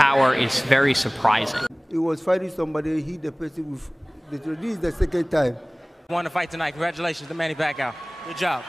power is very surprising. He was fighting somebody, he the person with the, this is the second time. Won the fight tonight. Congratulations to Manny Pacquiao. Good job.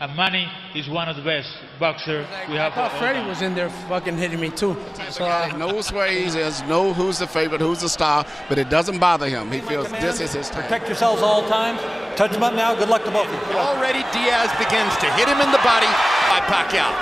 And Manny is one of the best boxers we have. I thought Freddie was in there fucking hitting me too. So uh, knows where he is, know who's the favorite, who's the star, but it doesn't bother him. He feels this is his time. Protect yourselves all times. Touch him up now. Good luck to both of you. Already Diaz begins to hit him in the body by Pacquiao,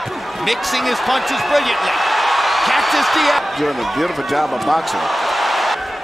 mixing his punches brilliantly. Catches Diaz. Doing a beautiful job of boxing.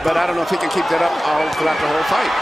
But I don't know if he can keep that up all throughout the whole fight.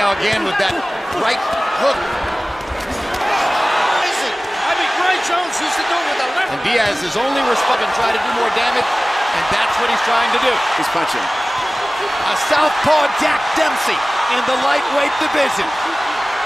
Now again with that right hook. I mean, Ray Jones used to do it with a left. And Diaz is only responding, try to do more damage, and that's what he's trying to do. He's punching. A southpaw Jack Dempsey in the lightweight division.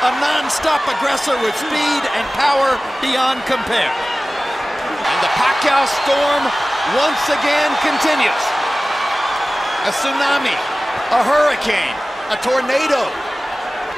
A non-stop aggressor with speed and power beyond compare. And the Pacquiao storm once again continues. A tsunami, a hurricane, a tornado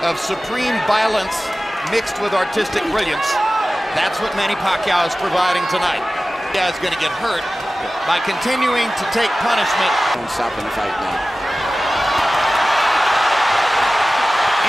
of supreme violence mixed with artistic brilliance. That's what Manny Pacquiao is providing tonight. Diaz going to get hurt by continuing to take punishment. Don't stop in the fight now.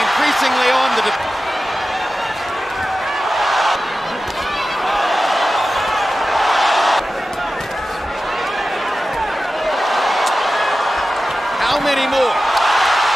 Increasingly on the. How many more?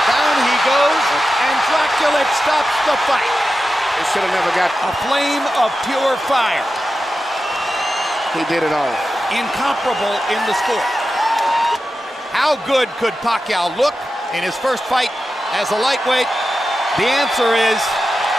Down he goes, and Drakulich stops the fight. He should have never got. A flame of pure fire. He did it all. Incomparable in the sport. How good could Pacquiao look in his first fight as a lightweight? The answer is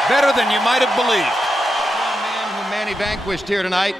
better than you might have believed. One man who Manny vanquished here tonight.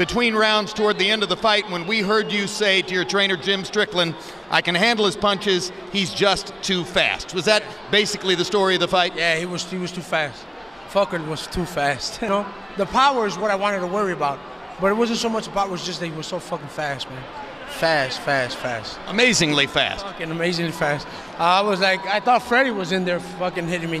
Between rounds toward the end of the fight, when we heard you say to your trainer Jim Strickland, I can handle his punches, he's just too fast. Was that basically the story of the fight? yeah, he was he was too fast. Fucker was too fast. You know, the power is what I wanted to worry about, but it wasn't so much about. It was just that he was so fucking fast, man. Fast, fast, fast. Amazingly fast. Fucking amazingly fast. Uh, I was like, I thought Freddie was in there fucking hitting me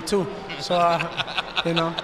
too. So, uh, you know.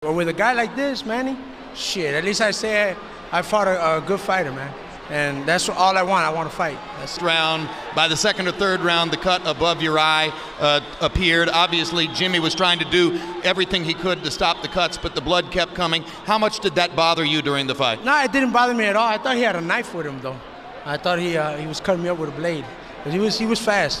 But with a guy like this, Manny, shit, at least I say I, I fought a, a good fighter, man. And that's all I want. I want to fight. That's round. By the second or third round, the cut above your eye uh, appeared. Obviously, Jimmy was trying to do everything he could to stop the cuts, but the blood kept coming. How much did that bother you during the fight? No, it didn't bother me at all. I thought he had a knife with him, though. I thought he uh, he was cutting me up with a blade. But he was he was fast.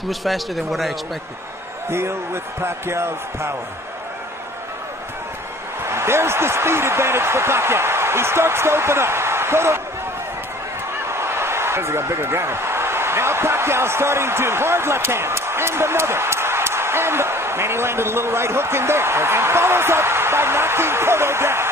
He was faster than what I expected. Deal with Pacquiao's power. There's the speed advantage for Pacquiao. He starts to open up. Cotto. He's got bigger gunner. Now Pacquiao starting to hard left hand and another. And Manny landed a little right hook in there and follows up by knocking Cotto down.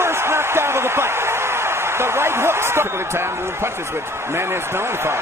First knockdown of the fight. The right hook starts. Typically timed little punches, which man is known for.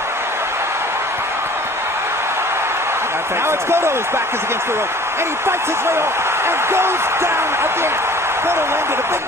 Now it's Cotto whose back is against the rope. And he fights his way off and goes down again. Cotto landed a big.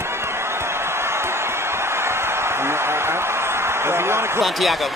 Santiago.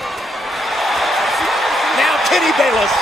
Now Kenny Bayless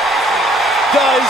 does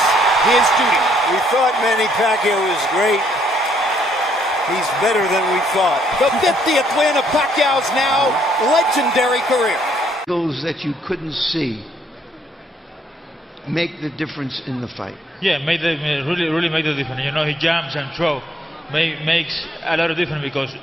his duty. We thought Manny Pacquiao was great. He's better than we thought. The 50th win of Pacquiao's now legendary career. Those that you couldn't see make the difference in the fight. Yeah, made the, really, really made the difference. You know, he jumps and throw, make, makes a lot of difference because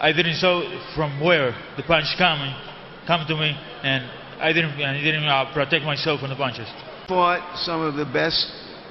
I didn't saw from where the punch coming, come to me, and I didn't, I didn't uh, protect myself from the punches. Fought some of the best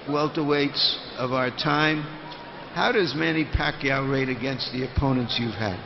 welterweights of our time. How does Manny Pacquiao rate against the opponents you've had?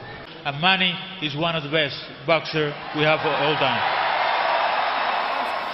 And Manny is one of the best boxer we have all time.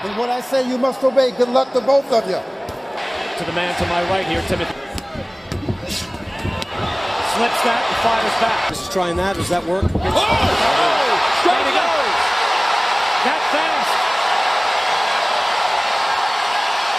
And when I say you must obey, good luck to both of you. To the man to my right here, Timothy. Slips that and fires back. Just trying that. Does that work? Oh! Straight he goes. That fast.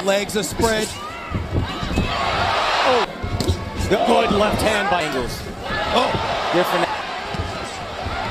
Legs are spread. Oh. The Good left hand by Ingles. Oh. Different.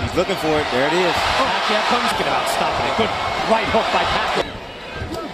He's looking for it. There it is. Pacquiao comes good about stopping it. Good right hook by Pacquiao.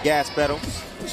Gas pedal.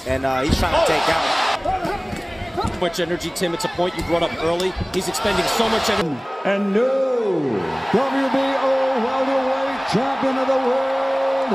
And uh, he's trying to take out. Much energy, Tim. It's a point you brought up early. He's expending so much energy. And new WBO welterweight champion of the world,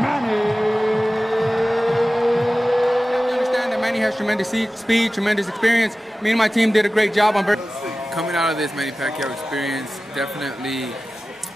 Manny. I understand that Manny has tremendous speed, tremendous experience. Me and my team did a great job. I'm very coming out of this Manny Pacquiao experience. Definitely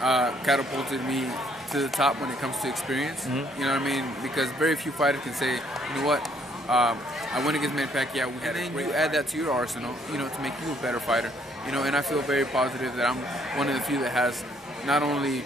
uh, catapulted me to the top when it comes to experience. Mm-hmm. You know what I mean? Because very few fighters can say, you know what, um, I went against Manny Pacquiao, and then you add that to your arsenal, you know, to make you a better fighter. You know, and I feel very positive that I'm one of the few that has not only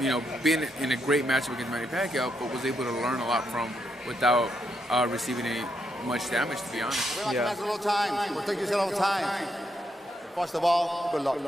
you know, been in a great matchup against Manny Pacquiao, but was able to learn a lot from without uh, receiving any much damage, to be honest. Yeah. a little time. We'll take this a little time. First of all, good luck.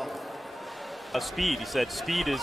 Uh, speed. He said speed is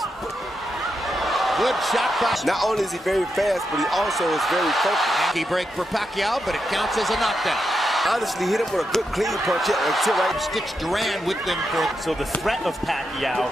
Good shot by. Not only is he very fast, but he also is very focused. He break for Pacquiao, but it counts as a knockdown. Honestly, hit him with a good clean punch yet until right. Sticks Duran with them for so the threat of Pacquiao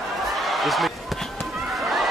is.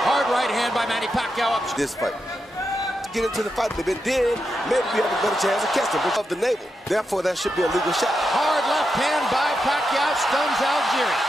Hard right hand by Manny Pacquiao up. This fight. Get into the fight, but if it did, maybe we have a better chance of catching him of the navel. Therefore, that should be a legal shot. Hard left hand by Pacquiao stuns Algieri.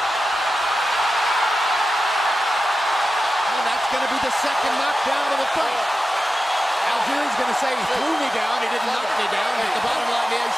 And that's going to be the second knockdown of the fight. Algieri's going to say he threw me down, he didn't knock me down, but the bottom line is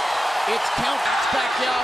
it's count That's Pacquiao,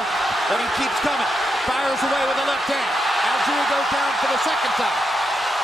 but he keeps coming. Fires away with the left hand. Algieri goes down for the second time.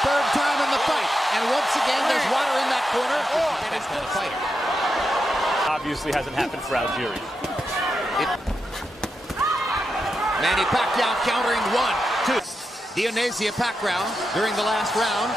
Third time in the fight. And once again, there's water in that corner. And it's a fighter. Obviously hasn't happened for Algieri. It, Manny Pacquiao countering one, two. Dionisia Pacquiao during the last round,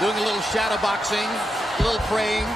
doing a little shadow boxing, a little praying,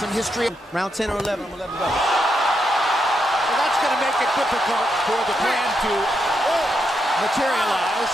some history. Round 10 or 11, I'm going to let him go. Well, that's going to make it difficult for the plan to materialize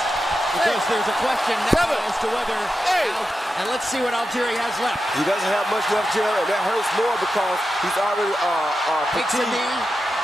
because there's a question now as to whether. Al- and let's see what Algieri has left. He doesn't have much left here, and that hurts more because he's already uh, uh, Takes a knee.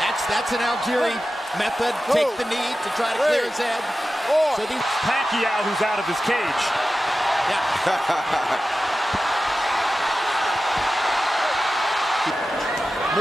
That's that's an Algieri method. Take the knee to try to clear his head. So these Pacquiao, who's out of his cage.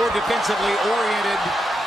more defensively oriented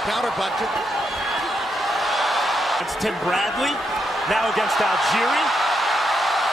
counter counterpuncher. It's Tim Bradley, now against Algieri.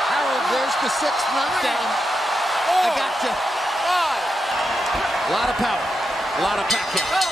Harold, there's the sixth knockdown. I got you. A lot of power. A lot of Pacquiao.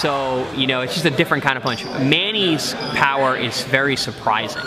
So, you know, it's just a different kind of punch. Manny's power is very surprising.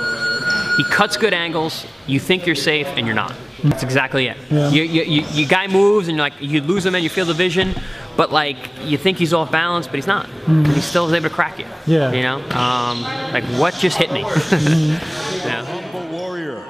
He cuts good angles, you think you're safe, and you're not. That's exactly it. Yeah. You, you, you, you guy moves, and you're like, you lose him, and you feel the vision, but like, you think he's off balance, but he's not. Mhm. He still is able to crack you. Yeah. You know? Um, like, what just hit me? yeah. Humble warrior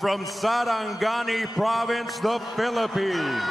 from Sarangani province, the Philippines.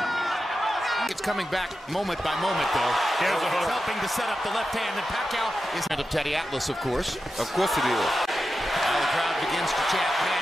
It's coming back moment by moment, though. Here's a hook. helping to set up the left hand, and Pacquiao is of Teddy Atlas, of course. Of course it is. Now the crowd begins to chant Manny, Manny.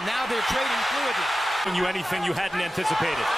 And now they're trading fluidly. Giving you anything you hadn't anticipated.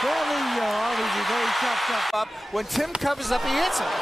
Fairly, you know, obviously very chopped up. When Tim covers up, he hits him.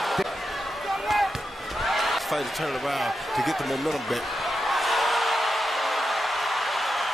Fight to turn it around to get the momentum back.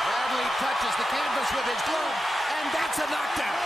Bradley touches the canvas with his glove, and that's a knockdown.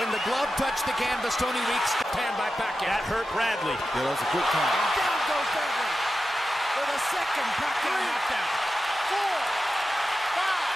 When the glove touched the canvas, Tony Weeks hand by Pacquiao. That hurt Bradley. Yeah, that was a quick time. And down goes Bradley for the second Pacquiao knockdown. Four, five,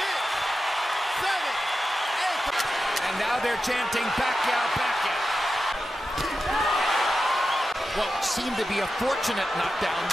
six, seven, eight. And now they're chanting Pacquiao, Pacquiao. What seemed to be a fortunate knockdown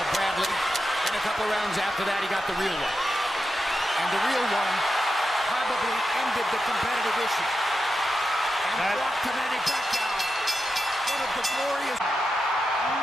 of Bradley. And a couple rounds after that, he got the real one. And the real one probably ended the competitive issue. And That- brought to Manny Pacquiao one of the glorious.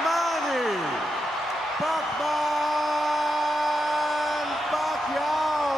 Manny Pacman Pacquiao.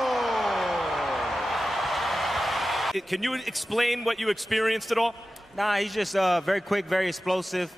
Can you explain what you experienced at all? Nah, he's just uh, very quick, very explosive.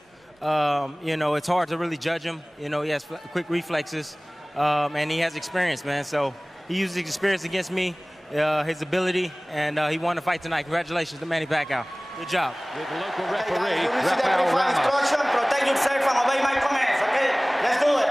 Um, you know, it's hard to really judge him. You know, he has fl- quick reflexes, um, and he has experience, man. So he used his experience against me, uh, his ability, and uh, he won the fight tonight. Congratulations to Manny Pacquiao. Good job. With the local referee, Rafael Rama. Protect yourself and obey my commands, okay? Let's do it.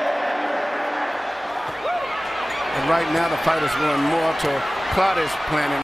And right now the fight is going more to Clottey's planning.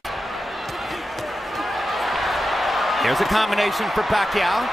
There's a combination for Pacquiao,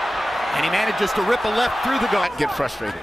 and he manages to rip a left through the guard. Get frustrated.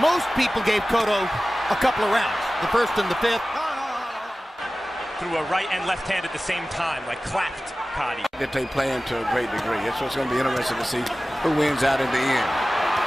most people gave Cotto a couple of rounds, the first and the fifth. Threw a right and left hand at the same time, like clapped Clottey. That they playing to a great degree. That's what's going to be interesting to see who wins out in the end.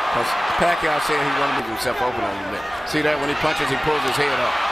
Because Pacquiao said he wanted to move himself open a little bit. See that when he punches, he pulls his head up.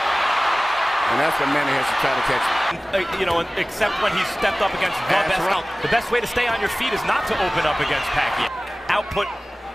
And that's what Manny has to try to catch. Uh, you know, except when he stepped up against the That's best. right. The best way to stay on your feet is not to open up against Pacquiao. Output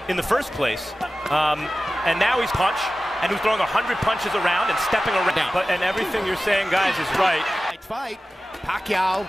in the first place, um, and now he's punch, and he's throwing 100 punches around and stepping around. But and everything you're saying, guys, is right. Fight. Pacquiao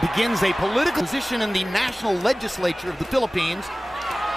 begins a political position in the national legislature of the Philippines.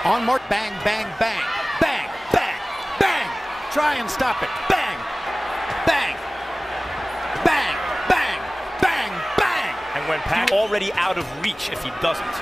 On mark, bang, bang, bang, bang, bang, bang. Try and stop it. Bang, bang, bang, bang, bang, bang. And when Pac already out of reach if he doesn't.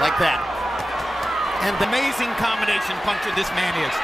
Like that. And the amazing combination puncher this man is.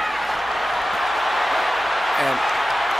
And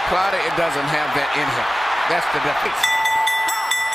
Claudia, it doesn't have that in him. That's the difference.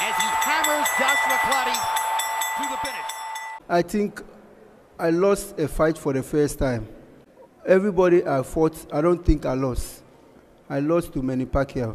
As he hammers Joshua Clottey to the finish. I think I lost a fight for the first time. Everybody I fought, I don't think I lost. I lost to Manny Pacquiao.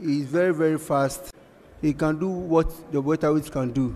He's very, very fast. He can do what the welterweights can do.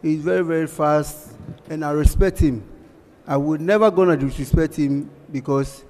He's very, very fast, and I respect him. I would never gonna disrespect him because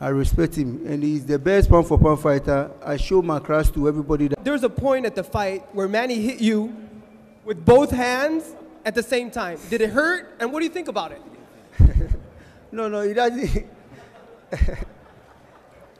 I respect him, and he's the best pound for pound fighter. I show my class to everybody. That There was a point at the fight where Manny hit you with both hands at the same time. Did it hurt? And what do you think about it? no, no, it doesn't.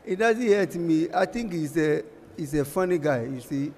it doesn't hurt me. I think he's a he's a funny guy. You see,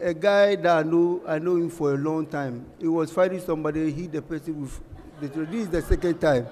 a guy that I know I know him for a long time. He was fighting somebody, hit the person with. The, this is the second time.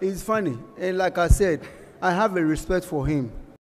He's funny, and like I said, I have a respect for him.